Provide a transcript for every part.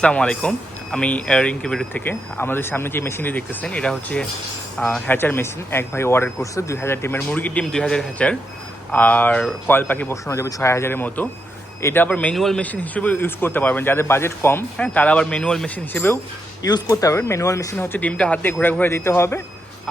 আসসালামু আলাইকুম। আমি এয়ার ইনকিউবেটর থেকে। আমাদের সামনে যে মেশিনটি দেখতেছেন, এটা হচ্ছে হ্যাচার মেশিন এক ভাই অর্ডার করছে, দুই হাজার ডিমের মুরগির ডিম, দুই হাজার হ্যাচার আর কয়েল পাখি বসানো যাবে ছয় হাজারের মতো। এটা আবার ম্যানুয়াল মেশিন হিসেবেও ইউজ করতে পারবেন। যাদের বাজেট কম হ্যাঁ তারা আবার ম্যানুয়াল মেশিন হিসেবেও ইউজ করতে পারবেন। ম্যানুয়াল মেশিন হচ্ছে ডিমটা হাত দিয়ে ঘোরা ঘুরে দিতে হবে।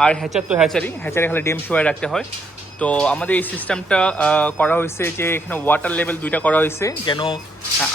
আর হ্যাচার তো হ্যাচারই হ্যাচারে খালি ডিম শোয়ে রাখতে হয়। তো আমাদের এই সিস্টেমটা করা হয়েছে যে এখানে ওয়াটার লেভেল দুইটা করা হয়েছে, যেন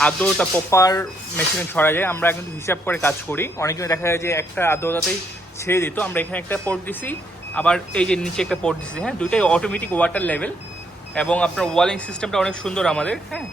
আর্দ্রতা প্রপার মেশিনে ছড়া যায়। আমরা কিন্তু হিসাব করে কাজ করি। অনেক সময় দেখা যায় যে একটা আর্দ্রতাতেই ছেড়ে দিত। আমরা এখানে একটা পোর্ট দিছি, আবার এই যে নিচে একটা পোর্ট দিছি। হ্যাঁ দুইটাই অটোমেটিক ওয়াটার লেভেল এবং আপনার ওয়ালিং সিস্টেমটা অনেক সুন্দর আমাদের। হ্যাঁ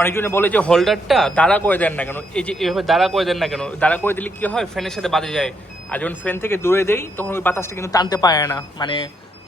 অনেকজনে বলে যে হোল্ডারটা দাঁড়া করে দেন না কেন? এই যে এভাবে দাঁড়া করে দেন না কেন? দাঁড়া করে দিলে কি হয়? ফ্যানের সাথে বাজে যায়। আর যখন ফ্যান থেকে দূরে দেই, তখন ওই বাতাসটা কিন্তু টানতে পারে না। মানে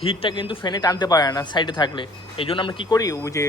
হিটটা কিন্তু ফ্যানে টানতে পারে না সাইডে থাকলে। এই জন্য আমরা কী করি? ওই যে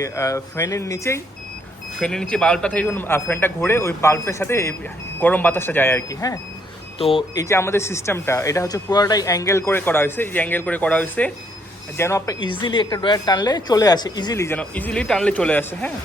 ফ্যানের নিচেই, ফ্যানের নিচে বাল্বটা থেকে ফ্যানটা ঘুরে, ওই বাল্বের সাথে গরম বাতাসটা যায় আর কি হ্যাঁ? তো এই যে আমাদের সিস্টেমটা এটা হচ্ছে পুরোটাই অ্যাঙ্গেল করে করা হয়েছে। এই যে অ্যাঙ্গেল করে করা হয়েছে, যেন আপনার ইজিলি একটা ড্রয়ার টানলে চলে আসে ইজিলি যেন ইজিলি টানলে চলে আসে হ্যাঁ?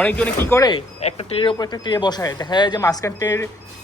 অনেকজনে কি করে? একটা ট্রের ওপর একটা ট্রে বসায়। দেখা যায় যে মাঝখান ট্রের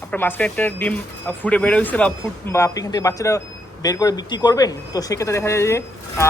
আপনার মাঝখান ট্রের ডিম ফুটে বের হয়েছে বা ফুট, বা আপনি এখান থেকে বাচ্চারা বের করে বিক্রি করবেন? তো সেক্ষেত্রে দেখা যায় যে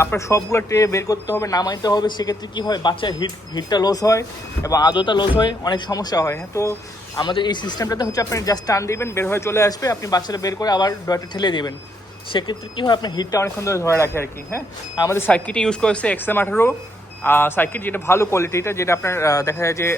আপনার সবগুলো ট্রে বের করতে হবে নামাইতে হবে। সেক্ষেত্রে কী হয়? বাচ্চার হিট, হিটটা লস হয় এবং আদরটা লস হয়, অনেক সমস্যা হয়। হ্যাঁ তো আমাদের এই সিস্টেমটাতে হচ্ছে আপনি জাস্ট টান দিবেন, বের হয়ে চলে আসবে, আপনি বাচ্চাটা বের করে আবার ডয়টা ঠেলে দেবেন। সেক্ষেত্রে কী হয়? আপনার হিটটা অনেকক্ষণ ধরে ধরে রাখে আর কি হ্যাঁ? আমাদের সার্কিটে ইউজ করেছে এক্সএম আঠারো। সার্কিট যেটা ভালো কোয়ালিটিটা যেটা আপনার দেখা যায় যে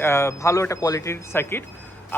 ভালো একটা কোয়ালিটির সার্কিট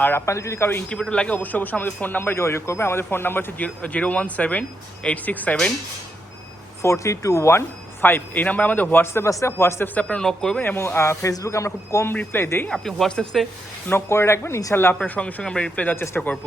আর আপনাদের যদি কারও ইনকিউবেটর লাগে, অবশ্যই অবশ্যই আমাদের ফোন নাম্বারে যোগাযোগ করবে। আমাদের ফোন নাম্বার হচ্ছে zero one seven, eight six seven, four three two one, five. এই নাম্বার আমাদের হোয়াটসঅ্যাপ আছে। হোয়াটসঅ্যাপসে আপনারা নক করবেন এবং ফেসবুকে আমরা খুব কম রিপ্লাই দিই। আপনি হোয়াটসঅ্যাপসে নক করে রাখবেন। ইনশাল্লাহ আপনার সঙ্গে সঙ্গে আমরা রিপ্লাই দেওয়ার চেষ্টা করব।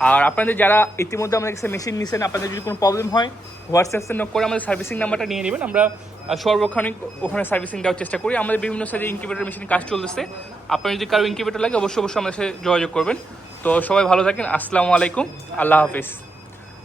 আর আপনাদের যারা ইতিমধ্যে আমাদের কাছে মেশিন নিছেন, আপনাদের যদি কোনো প্রবলেম হয় হোয়াটসঅ্যাপসে নক করে আমাদের সার্ভিসিং নাম্বারটা নিয়ে নেবেন। আমরা সর্বক্ষণিক ওখানে সার্ভিসিং দেওয়ার চেষ্টা করি। আমাদের বিভিন্ন সাইজে ইনকিউবেটর মেশিন কাজ চলতেছে। আপনার যদি কারও ইনকিউবেটর লাগে, অবশ্যই অবশ্যই আমাদের সাথে যোগাযোগ করবেন। তো সবাই ভালো থাকেন। আসসালামু আলাইকুম। আল্লাহ হাফিজ।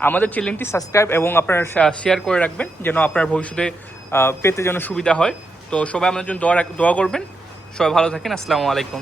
আমাদের চ্যানেলটি সাবস্ক্রাইব এবং আপনার শেয়ার করে রাখবেন, যেন আপনার ভবিষ্যতে পেতে যেন সুবিধা হয়। তো সবাই আমাদের জন্য দোয়া দোয়া করবেন। সবাই ভালো থাকেন। আসসালামু আলাইকুম।